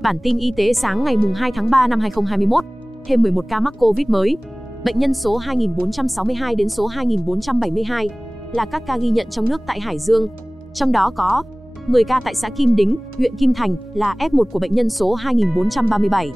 Bản tin y tế sáng ngày 2 tháng 3 năm 2021. Thêm 11 ca mắc Covid mới. Bệnh nhân số 2462 đến số 2472 là các ca ghi nhận trong nước tại Hải Dương. Trong đó có 10 ca tại xã Kim Đính, huyện Kim Thành là F1 của bệnh nhân số 2437.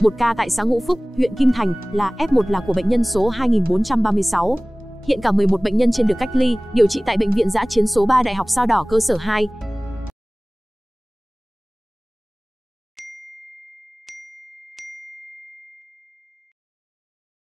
Một ca tại xã Ngũ Phúc, huyện Kim Thành là F1 là của bệnh nhân số 2436. Hiện cả 11 bệnh nhân trên được cách ly, điều trị tại bệnh viện giã chiến số 3 Đại học Sao Đỏ cơ sở 2,